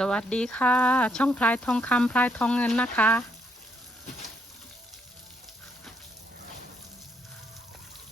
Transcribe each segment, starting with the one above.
สวัสดีค่ะ ช่องพลายทองคำพลายทองเงินนะคะ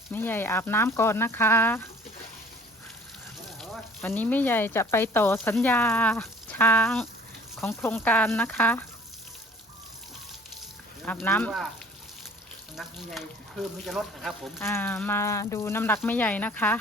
แม่ใหญ่อาบน้ำก่อนนะคะ วันนี้แม่ใหญ่จะไปต่อสัญญาช้างของโครงการนะคะ อาบน้ำว่านักใหญ่เพิ่มไม่จะลดนะครับผม อ่า มาดูน้ำหนักไม่ใหญ่นะคะ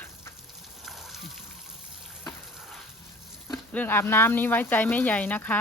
เรื่องอาบน้ำนี้ไว้ใจไม่ใหญ่นะคะ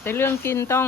แต่เรื่องกินต้อง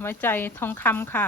ไว้ใจทองคำค่ะ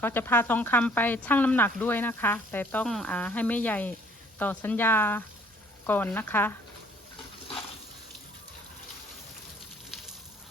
ก็จะพาทองคำไปชั่งน้ำหนักด้วยนะคะ แต่ต้องอาให้แม่ใหญ่ต่อสัญญาก่อนนะคะ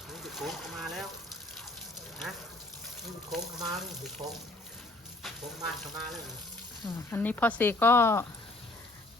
นี่จะโค้งเข้ามาแล้วนะนี่จะโค้งเข้ามานี่จะโค้ง โค้งมาเขามาแล้วนี่อืมอันนี้พอเสกก็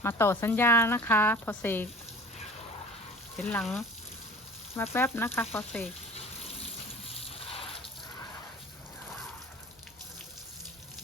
มาต่อสัญญานะคะพอเสกเห็นหลังแวบๆนะคะพอเสก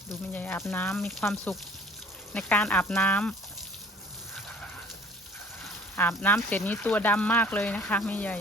ดูแม่ใหญ่อาบน้ำมีความสุขในการอาบน้ำอาบน้ำเสร็จนี้ตัวดำมากเลยนะคะแม่ใหญ่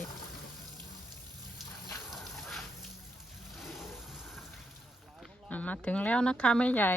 อะ มาถึงแล้วนะคะแม่ใหญ่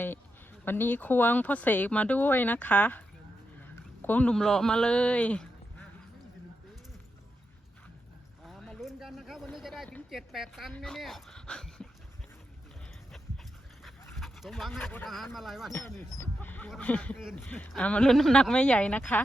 วันนี้ควงพ่อเสกมาด้วยนะคะ ควงหนุ่มหล่อมาเลยอ่ามาลุ้นกันนะครับวันนี้จะได้ถึงเจ็ดแปดตันไหมเนี่ยสมหวังให้คนอาหารมาหลายวันแล้วนี่กลัวน้ำหนักเกินอ่ามาลุ้นน้ำหนักไม่ใหญ่นะคะ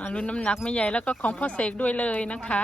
อ่าลุ้นน้ำหนักไม่ใหญ่แล้วก็ของพ่อเสกด้วยเลยนะคะ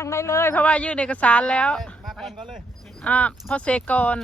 างได้เลย เพราะว่ายื่นเอกสารแล้ว มาก่อนก็เลยอ่าพ่อเสกก่อน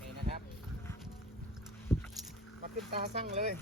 นี่นะครับ มาขึ้นตาสั่งเลย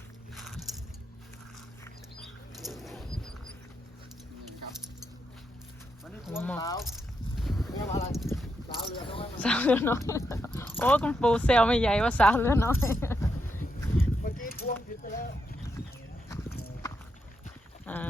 ครับวันนี้ควงสาวเรียกว่าอะไรสาวเรือน้อยสาวเรือน้อยโอ้คุณปู่เซลไม่ใหญ่ว่าสาวเรือน้อย เมื่อกี้ควงผิดไปแล้วอ่า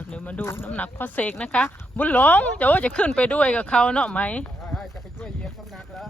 เดี๋ยวมาดูน้ำหนักพ่อเสกนะคะ บุญหลงจะโอ้จะขึ้นไปด้วยกับเขาเนาะไหมเฮ้ยๆจะไปช่วยเหยียบน้ำหนักเหรอ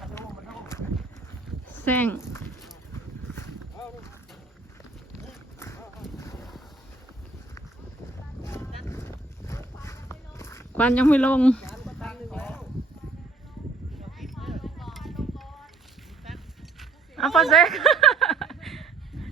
มาดูมาดูแซงควันยังไม่ลงตันหนึ่งแล้วเอาพ่อเสก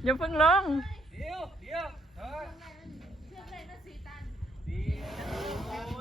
อย่าเพิ่งลง เดี๋ยวเดี๋ยวเฮ้ย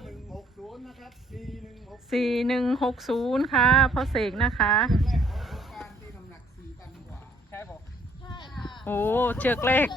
หนึ่งหกศูนย์นะ ครับสี่หนึ่งหกสี่หนึ่งหกศูนย์ค่ะพ่อเสกนะคะแรกของโครงการที่น้ำหนักสี่ตันกว่า ใช่ผมโอ้เชือกแรก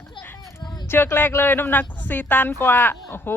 เชือกแรกเลยน้ำหนักสี่ตันกว่า โอ้โห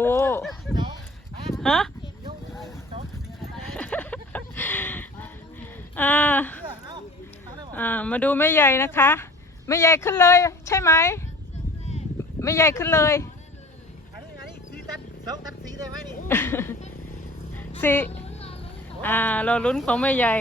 ฮะ อ่า อ่า มาดูแม่ใหญ่นะคะ แม่ใหญ่ขึ้นเลย ใช่ไหม แม่ใหญ่ขึ้นเลย อันนี้อันนี้สี่ตันสองตันสี่ได้ไหมนี่ สี่อ่า เราลุ้นของแม่ใหญ่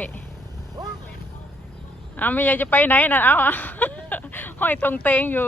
เอาแม่ใหญ่จะไปไหนน่ะเอาเอาห้อยตรงเตงอยู่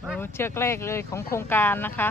โอ้เชือกแรกเลยของโครงการนะคะ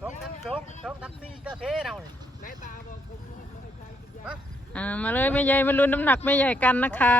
สองตันสองสองตันสี่ก็เท่เราเนี่ยไหนตาบอกผมฮะอ่ามาเลยแม่ใหญ่มาลุ้นน้ำหนักแม่ใหญ่กันนะคะ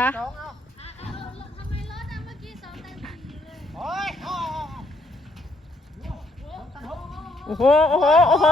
โอ้โห โอ้โห โอ้โห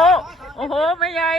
โอ้โห ไม่ใหญ่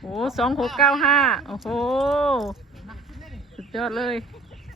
โอ้สองหกเก้าห้าโอ้โห สุดยอดเลย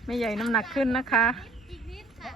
ไม่ใหญ่น้ำหนักขึ้นนะคะ อีกนิดค่ะ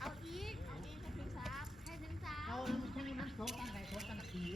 เอาอีก เอาอีกให้ถึงสามให้ถึงสาม เอาแค่นี้มันสองตันไหนสองตันสี่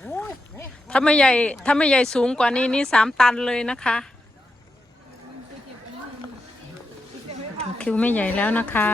โอ้ยเนี่ย ถ้าไม่ใหญ่ถ้าไม่ใหญ่สูงกว่านี้นี่สามตันเลยนะคะถึงคิวไม่ใหญ่แล้วนะคะ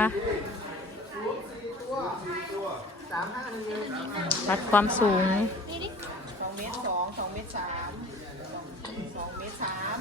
วัดความสูงสองเมตรสองสองเมตรสามสองเมตรสาม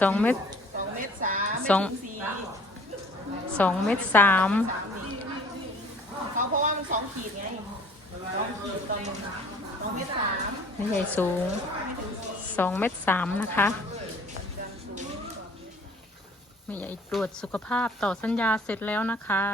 สองเมตรสองเมตรสามสองเมตรสี่สองเมตรสามสามนี่เขาเพราะว่ามันสองขีดไงส องขีดต่อหนึ่งสองเมตรสามไม่ใหญ่สูงสองเม็ดสามนะคะแม่ใหญ่ตรวจสุขภาพต่อสัญญาเสร็จแล้วนะคะ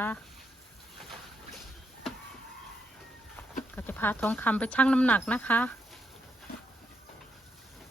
ก็จะพาทองคำไปชั่งน้ำหนักนะคะ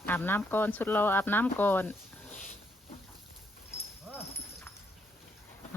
อาบน้ำก่อนสุดรออาบน้ำก่อน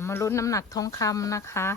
มาลุ้นน้ำหนักทองคำนะคะ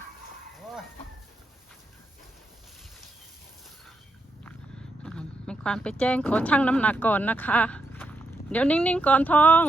อ่ามี ความไปแจ้งขอชั่งน้ำหนักก่อนนะคะ เดี๋ยวนิ่งๆก่อนทอง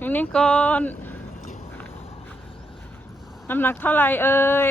นิ่งๆก่อน น้ำหนักเท่าไหร่เอ่ย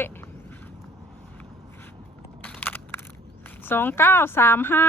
สองเก้าสามห้า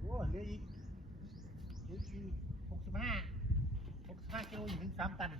โอ้เหลืออีกเหลืออีกหกสิบห้าหกสิบห้ากิโลอยู่ถึงสามตัน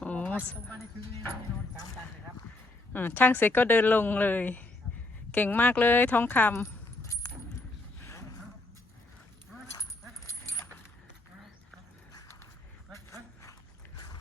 โอ้ตรงบ้านนี่ถึงแน่นอนสามตันนะครับช่างเสร็จก็เดินลงเลย เก่งมากเลยทองคำ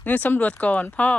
นี่สำรวจก่อนพ่อ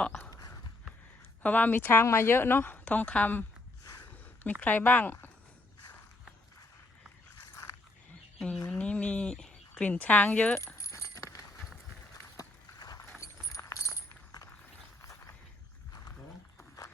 เพราะว่ามีช้างมาเยอะเนาะทองคำมีใครบ้างนี่วันนี้มีกลิ่นช้างเยอะ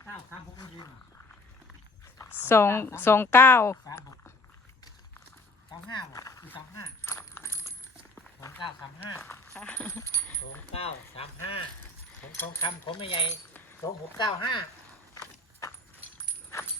เก้าสามหกยืน สองสองเก้าสามหกสามห้าหมดคือสามห้าสองเก้าสามห้าสองเก้าสามห้าผมทองคำผมไม่ใหญ่สองหกเก้าห้า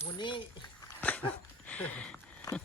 วันนี้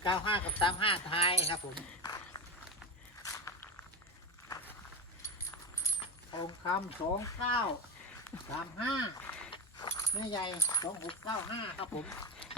เก้าห้ากับสามห้าทายครับผมทองคำสองเก้าสามห้าแม่ใหญ่สองหกเก้าห้าครับผม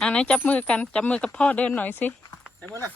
อันนี้จับมือกันจับมือกับพ่อเดินหน่อยสิจับมือนะ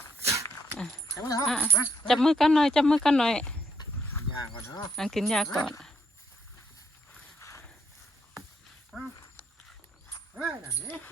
จับมือกันหน่อยจับมือกันหน่อยยาก่อนเนาะอันกินยาก่อน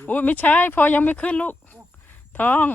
อุ้ยไม่ใช่พอยังไม่ขึ้นลูกท้อง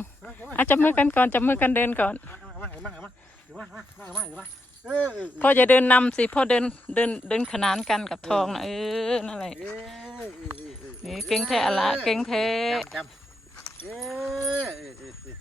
อาจับมือกันก่อนจับมือกันเดินก่อนพ่อจะเดินนำสิพ่อเดินเดินเดินขนานกันกับทองนะเออนั่นแหละ นี่เก่งแทอะละเก่งเท้จำเออเออเออเออ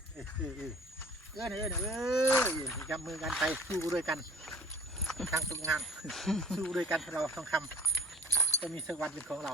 เออจำมือกันไปสู้ด้วยกันทางทุกงานสู้ด้วยกันเราทองคำจะมีสวัสดิ์เป็นของเรา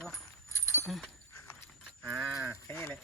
เนาะอ่าแค่นี้เลย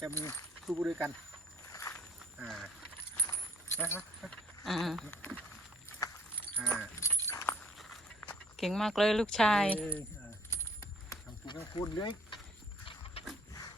จะมีสู้ด้วยกัน อ่าอ่อ่าเก่งมากเลยลูกชาย เอออ่าทำปูกลางคูณเหลย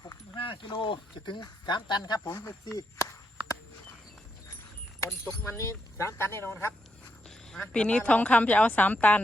หกสิบห้ากิโลจะถึงสามตันครับผมเอฟซีคนตกมันนี้สามตันแน่นอนครับะปีนี้ทองคำจะเอาสามตัน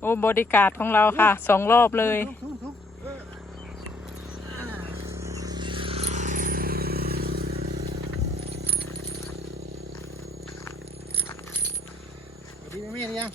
โอ้บริการดของเราค่ะสองรอบเลย ทุบทุบเอออ่าสวัสดีแม่ๆหรือยัง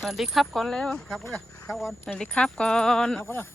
สวัสดีครับก่อนแล้วครับเว้ยเข้าก่อนสวัสดีครับก่อนเข้าก่อนเลย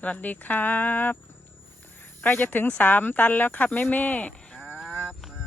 สวัสดีครับใกล้จะถึงสามตันแล้วครับแม่แม่ครับมา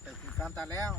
ใส่ถุงสามตันแล้ว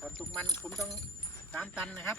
ก่อนตกมันผมต้องสามตันนะครับ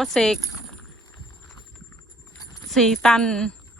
พ่อเสกสี่ตัน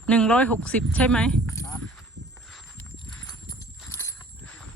หนึ่งร้อยหกสิบใช่ไหม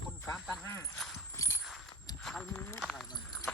คนสามตันห้าเอามือนิดหน่อย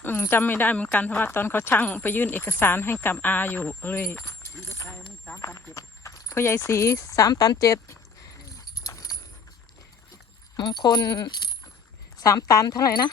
อืมจำไม่ได้เหมือนกันเพราะว่าตอนเขาช่างไปยื่นเอกสารให้กับอาอยู่เลยดีกับใครนี่สามตันเจ็ดพ่อใหญ่สีสามตันเจ็ดมงคลสามตันเท่าไหร่นะ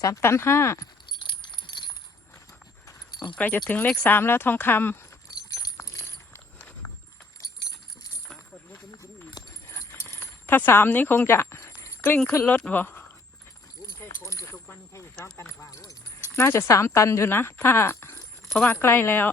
สามตันห้า กล้จะถึงเลขสามแล้วทองคำถ้าสามนี้คงจะกลิ้งขึ้นรถบ่น่าจะสามตันอยู่นะ ถ้าเพราะว่าใกล้แล้ว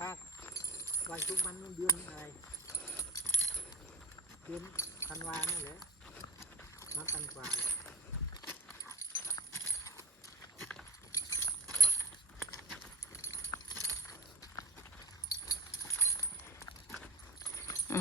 ถ้าวันตกมันเดือนอะไรเดือนธันวาเนี่ยแหละสามตันกว่าเลย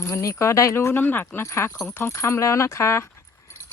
วันนี้ก็ได้รู้น้ำหนักนะคะ ของทองคำแล้วนะคะ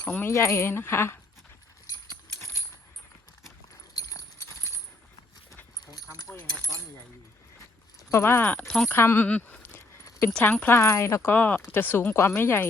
ของไม่ใหญ่นะคะทองคำก็ยังมาซ้อนใหญ่อยู่เพราะว่าทองคำเป็นช้างพลายแล้วก็จะสูงกว่าไม่ใหญ่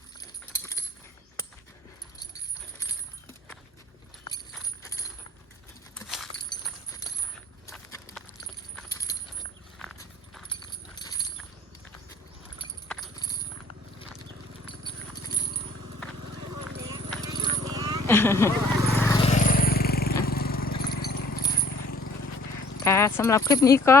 ค่ะสำหรับคลิปนี้ก็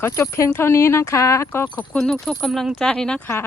ขอจบเพียงเท่านี้นะคะ ก็ขอบคุณทุกๆกำลังใจนะคะ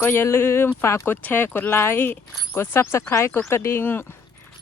ก็อย่าลืมฝากกดแชร์กดไลค์ กด Subscribe กดกระดิ่ง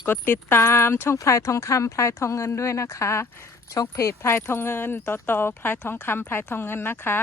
กดติดตามช่องพลายทองคำพลายทองเงินด้วยนะคะ ช่องเพจพลายทองเงินต่อต่อพลายทองคำพลายทองเงินนะคะ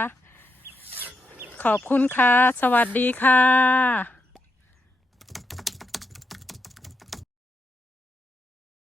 ขอบคุณค่ะ สวัสดีค่ะ